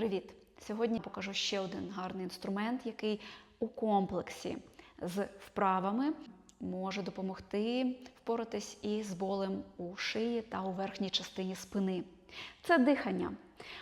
Привіт! Сьогодні покажу ще один гарний інструмент, який у комплексі з вправами може допомогти впоратись із болем у шиї та у верхній частині спини. Це дихання.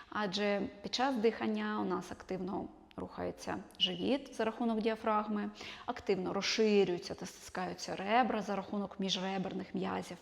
Адже під час дихання у нас активно рухається живіт за рахунок діафрагми, активно розширюються та стискаються ребра за рахунок міжреберних м'язів.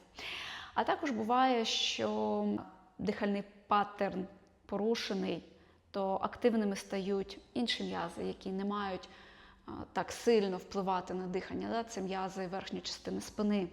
А також буває, що дихальний паттерн порушений, то активними стають інші м'язи, які не мають так сильно впливати на дихання. Да? Це м'язи верхньої частини спини.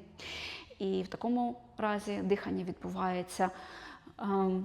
І в такому разі дихання відбувається.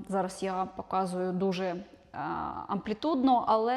Зараз я показую дуже амплітудно, але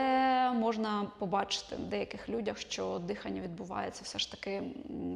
можна побачити в деяких людях, що дихання відбувається все ж таки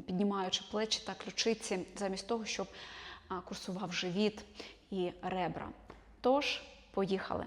піднімаючи плечі та ключиці, замість того, щоб курсував живіт і ребра. Тож, поїхали.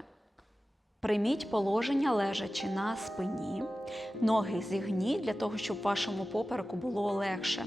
Прийміть положення лежачи на спині, ноги зігніть для того, щоб вашому попереку було легше.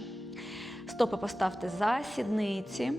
Стопи поставте за сідниці,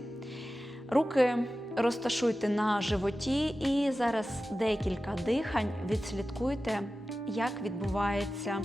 руки розташуйте на животі і зараз декілька дихань відслідкуйте, як відбувається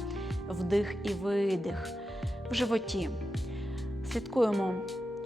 вдих і видих в животі. Слідкуємо,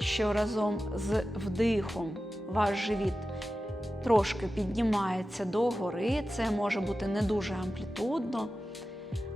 що разом з вдихом ваш живіт трошки піднімається догори, це може бути не дуже амплітудно,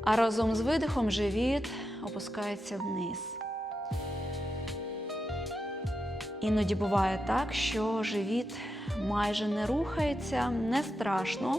а разом з видихом живіт опускається вниз. Іноді буває так, що живіт майже не рухається, не страшно.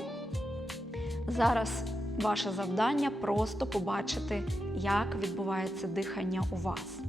Зараз ваше завдання просто побачити, як відбувається дихання у вас.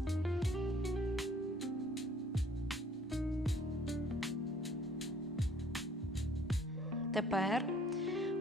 Тепер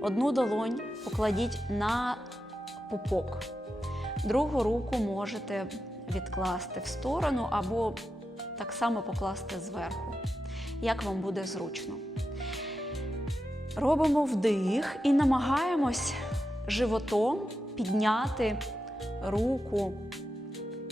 одну долонь покладіть на пупок. Другу руку можете відкласти в сторону або так само покласти зверху, як вам буде зручно. Робимо вдих і намагаємось животом підняти руку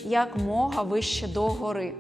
як мога вище догори.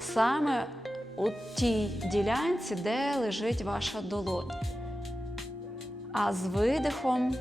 Саме у тій ділянці, де лежить ваша долонь. А з видихом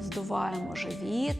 здуваємо живіт,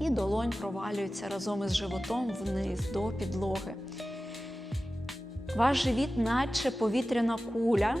і долонь провалюється разом із животом вниз до підлоги. Ваш живіт, наче повітряна куля,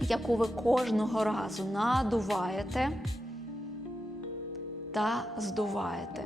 яку ви кожного разу надуваєте та здуваєте.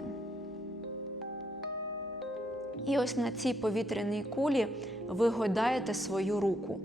І ось на цій повітряній кулі ви гойдаєте свою руку.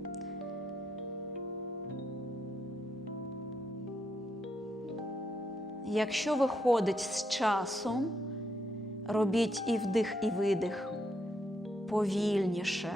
Якщо виходить з часом, робіть і вдих, і видих повільніше.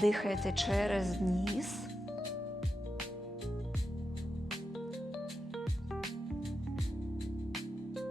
Дихайте через ніс.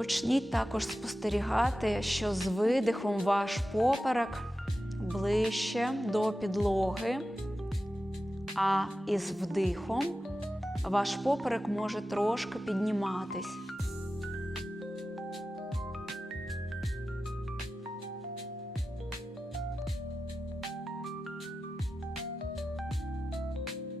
Почніть також спостерігати, що з видихом ваш поперек ближче до підлоги, а із вдихом ваш поперек може трошки підніматись.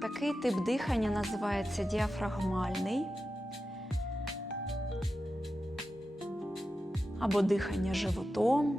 Такий тип дихання називається діафрагмальний або дихання животом.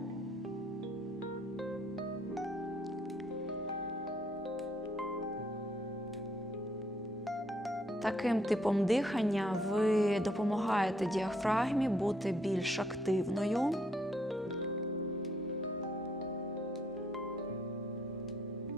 Таким типом дихання ви допомагаєте діафрагмі бути більш активною.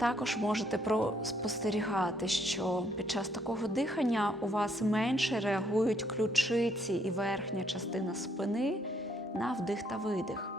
Також можете спостерігати, що під час такого дихання у вас менше реагують ключиці і верхня частина спини на вдих та видих.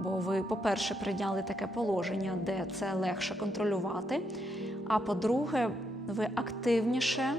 Бо ви, по-перше, прийняли таке положення, де це легше контролювати. А по-друге, ви активніше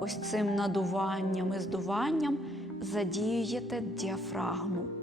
ось цим надуванням і здуванням задіюєте діафрагму.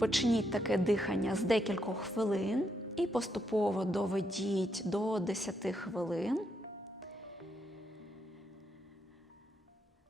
Почніть таке дихання з декількох хвилин і поступово доведіть до 10 хвилин.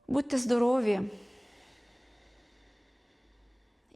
Будьте здорові!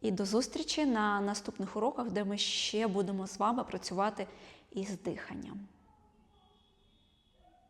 І до зустрічі на наступних уроках, де ми ще будемо з вами працювати із диханням.